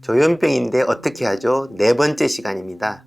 조현병인데 어떻게 하죠? 네 번째 시간입니다.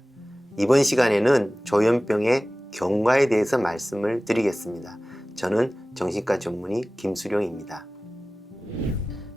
이번 시간에는 조현병의 경과에 대해서 말씀을 드리겠습니다. 저는 정신과 전문의 김수룡입니다.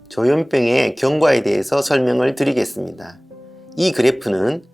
조현병의 경과에 대해서 설명을 드리겠습니다. 이 그래프는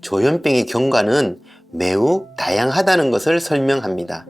조현병의 경과는 매우 다양하다는 것을 설명합니다.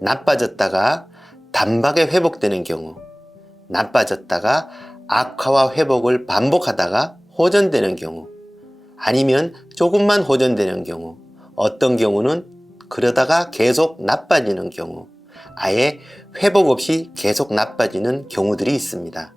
나빠졌다가 단박에 회복되는 경우, 나빠졌다가 악화와 회복을 반복하다가 호전되는 경우, 아니면 조금만 호전되는 경우, 어떤 경우는 그러다가 계속 나빠지는 경우, 아예 회복 없이 계속 나빠지는 경우들이 있습니다.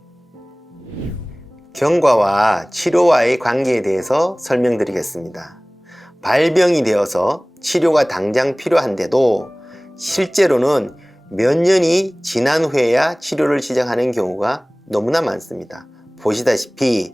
경과와 치료와의 관계에 대해서 설명드리겠습니다. 발병이 되어서 치료가 당장 필요한데도 실제로는 몇 년이 지난 후에야 치료를 시작하는 경우가 너무나 많습니다. 보시다시피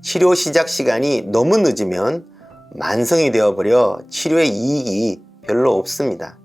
치료 시작 시간이 너무 늦으면 만성이 되어버려 치료의 이익이 별로 없습니다.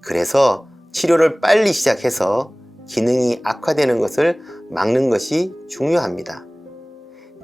그래서 치료를 빨리 시작해서 기능이 악화되는 것을 막는 것이 중요합니다.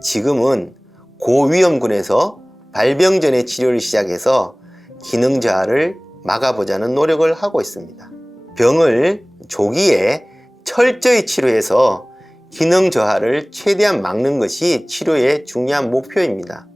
지금은 고위험군에서 발병 전에 치료를 시작해서 기능 저하를 막아보자는 노력을 하고 있습니다. 병을 조기에 철저히 치료해서 기능 저하를 최대한 막는 것이 치료의 중요한 목표입니다.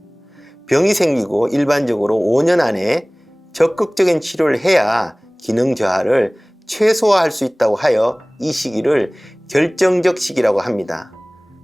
병이 생기고 일반적으로 5년 안에 적극적인 치료를 해야 기능 저하를 최소화할 수 있다고 하여 이 시기를 결정적 시기라고 합니다.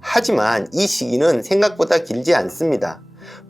하지만 이 시기는 생각보다 길지 않습니다.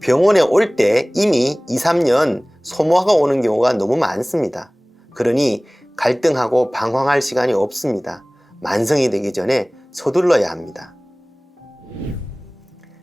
병원에 올 때 이미 2, 3년 소모가 오는 경우가 너무 많습니다. 그러니 갈등하고 방황할 시간이 없습니다. 만성이 되기 전에 서둘러야 합니다.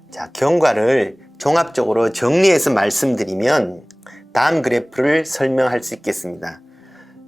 자, 경과를 종합적으로 정리해서 말씀드리면 다음 그래프를 설명할 수 있겠습니다.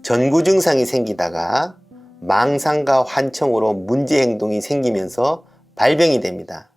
전구 증상이 생기다가 망상과 환청으로 문제 행동이 생기면서 발병이 됩니다.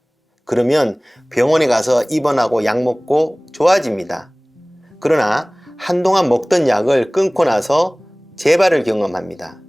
그러면 병원에 가서 입원하고 약 먹고 좋아집니다. 그러나 한동안 먹던 약을 끊고 나서 재발을 경험합니다.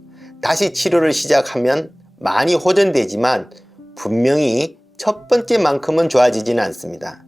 다시 치료를 시작하면 많이 호전되지만 분명히 첫 번째만큼은 좋아지지는 않습니다.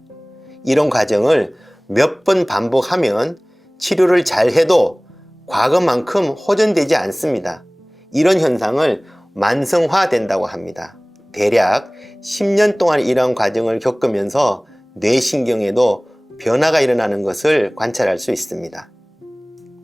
이런 과정을 몇 번 반복하면 치료를 잘 해도 과거만큼 호전되지 않습니다. 이런 현상을 만성화된다고 합니다. 대략 10년 동안 이런 과정을 겪으면서 뇌신경에도 변화가 일어나는 것을 관찰할 수 있습니다.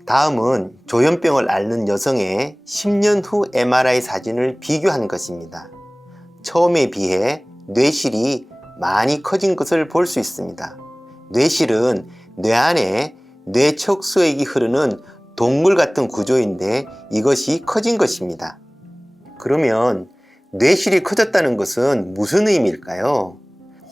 다음은 조현병을 앓는 여성의 10년 후 MRI 사진을 비교한 것입니다. 처음에 비해 뇌실이 많이 커진 것을 볼 수 있습니다. 뇌실은 뇌 안에 뇌척수액이 흐르는 동물 같은 구조인데 이것이 커진 것입니다. 그러면 뇌실이 커졌다는 것은 무슨 의미일까요?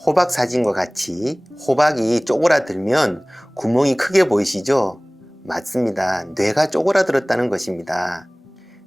호박 사진과 같이 호박이 쪼그라들면 구멍이 크게 보이시죠? 맞습니다. 뇌가 쪼그라들었다는 것입니다.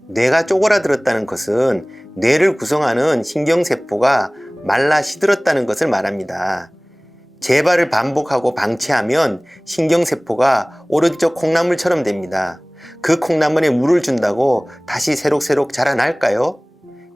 뇌가 쪼그라들었다는 것은 뇌를 구성하는 신경세포가 말라 시들었다는 것을 말합니다. 재발을 반복하고 방치하면 신경세포가 오른쪽 콩나물처럼 됩니다. 그 콩나물에 물을 준다고 다시 새록새록 자라날까요?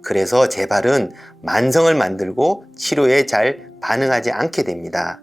그래서 재발은 만성을 만들고 치료에 잘 반응하지 않게 됩니다.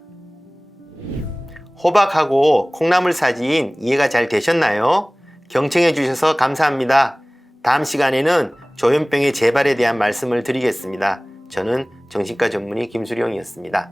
호박하고 콩나물 사진 이해가 잘 되셨나요? 경청해 주셔서 감사합니다. 다음 시간에는 조현병의 재발에 대한 말씀을 드리겠습니다. 저는 정신과 전문의 김수령이었습니다.